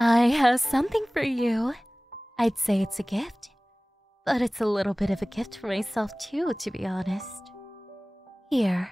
I have something for you. I'd say it's a gift, but it's a little bit of a gift for myself too, to be honest. Here.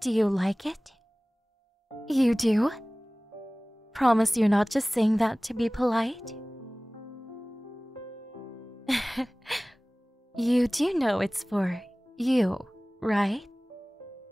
Do you like it? You do? Promise you're not just saying that to be polite? you do know it's for you, right?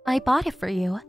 I bought it for you.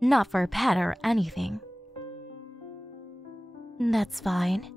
Not for a pet or anything. That's fine.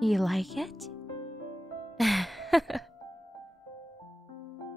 You like it?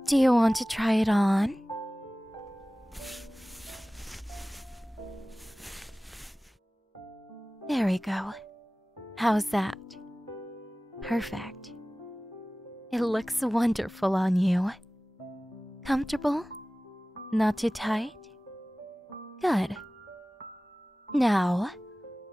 Do you want to try it on? There we go. How's that? Perfect. It looks wonderful on you. Comfortable? Not too tight? Good. Now,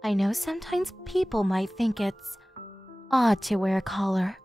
I know sometimes people might think it's odd to wear a collar,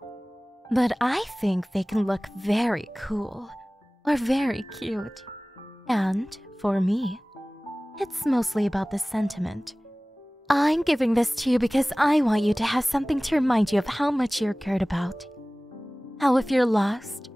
but I think they can look very cool or very cute. And for me, it's mostly about the sentiment. I'm giving this to you because I want you to have something to remind you of how much you're cared about. How if you're lost,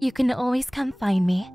you can always come find me.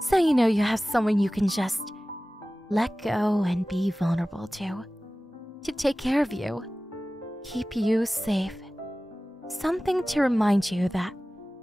So you know you have someone you can just let go and be vulnerable to. To take care of you, keep you safe. Something to remind you that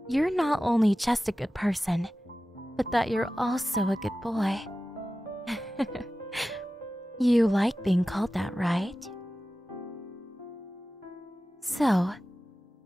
you're not only just a good person, but that you're also a good boy. you like being called that, right? So,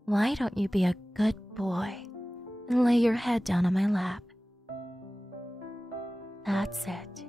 why don't you be a good boy and lay your head down on my lap? That's it.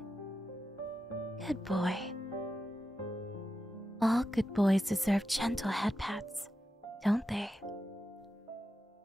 Good boy. All good boys deserve gentle head pats, don't they?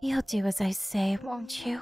You'll do as I say, won't you?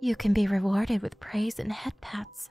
You can be rewarded with praise and head pats,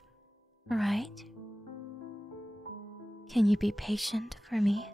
right? Can you be patient for me?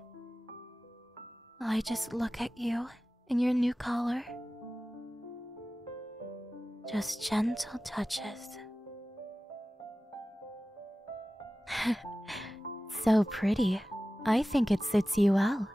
I just look at you in your new collar? Just gentle touches so pretty. I think it suits you well.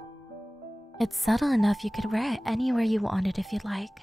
It's subtle enough you could wear it anywhere you wanted if you'd like.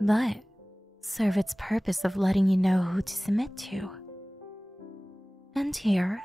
But serve its purpose of letting you know who to submit to. And here,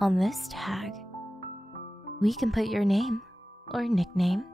on this tag, we can put your name or nickname,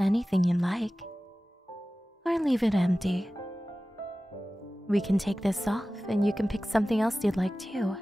anything you like, or leave it empty. We can take this off and you can pick something else you'd like too.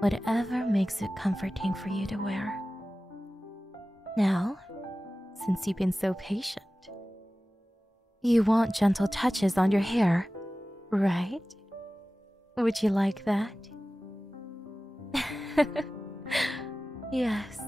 Whatever makes it comforting for you to wear. Now, since you've been so patient, you want gentle touches on your hair, right? Would you like that? yes.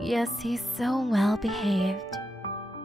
Yes, he's so well behaved.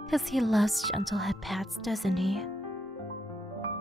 Because he loves gentle head pats, doesn't he?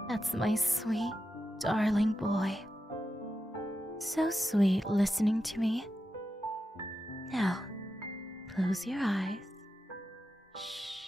That's my sweet, darling boy. So sweet listening to me. Now, close your eyes. Shh.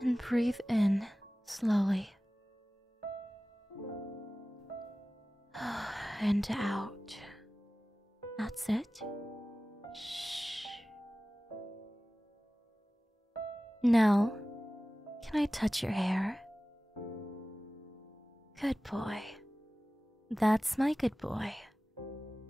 And breathe in slowly. And out. That's it. Shh. Now, can I touch your hair? Good boy. That's my good boy.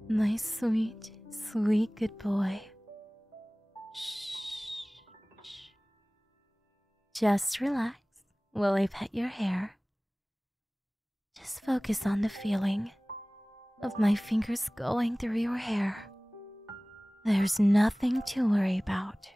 My sweet, sweet good boy. Shh. Just relax while I pet your hair. Just focus on the feeling of my fingers going through your hair. There's nothing to worry about.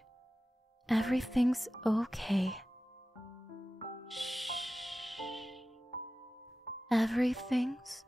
Everything's okay. Shh. Everything's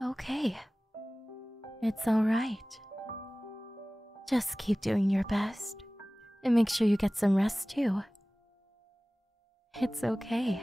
okay. It's alright. Just keep doing your best and make sure you get some rest too. It's okay.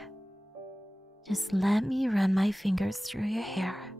Just let me run my fingers through your hair.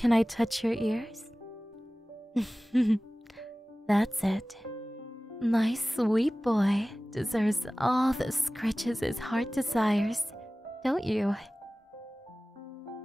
Can I touch your ears? That's it. My sweet boy deserves all the scratches his heart desires, don't you?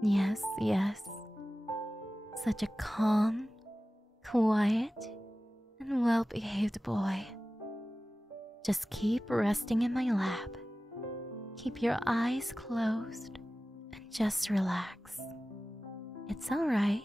Yes, yes. Such a calm, quiet, and well behaved boy. Just keep resting in my lap. Keep your eyes closed and just relax. It's alright.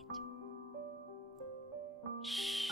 Shh.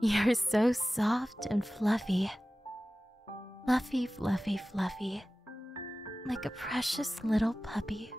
You're so soft and fluffy. Fluffy, fluffy, fluffy. Like a precious little puppy.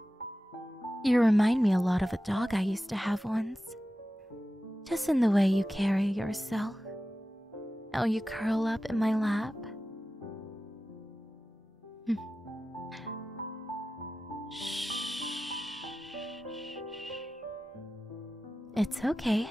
You remind me a lot of a dog I used to have once. Just in the way you carry yourself. How you curl up in my lap. It's okay.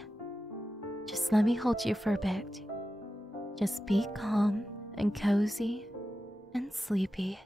Just let me hold you for a bit. Just be calm and cozy and sleepy.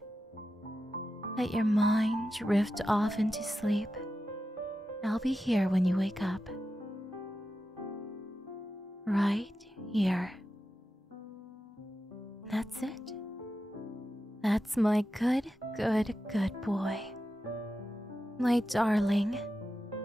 Let your mind drift off into sleep. I'll be here when you wake up. Right here. That's it. That's my good, good, good boy. My darling,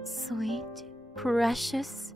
sweet, precious,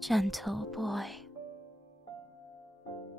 gentle boy.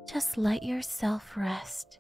Just let yourself rest.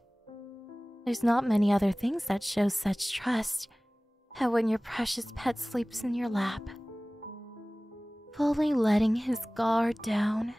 There's not many other things that show such trust how when your precious pet sleeps in your lap, fully letting his guard down,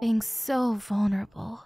being so vulnerable.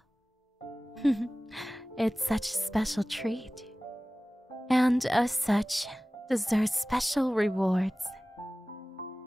it's such a special treat, and as such, deserves special rewards.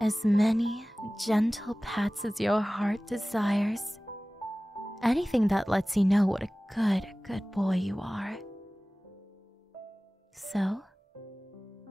As many gentle pats as your heart desires. Anything that lets you know what a good, good boy you are. So,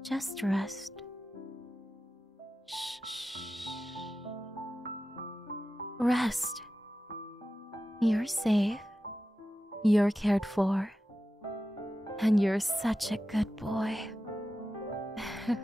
just rest. Shh. Rest. You're safe. You're cared for. And you're such a good boy.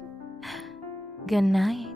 good night.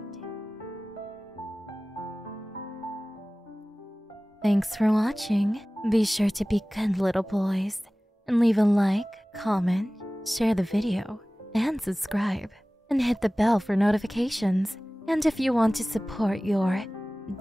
Thanks for watching. Be sure to be good little boys and leave a like, comment, share the video, and subscribe. And hit the bell for notifications. And if you want to support your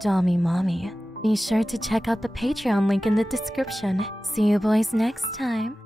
Dommy Mommy, be sure to check out the Patreon link in the description. See you boys next time.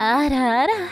Ara!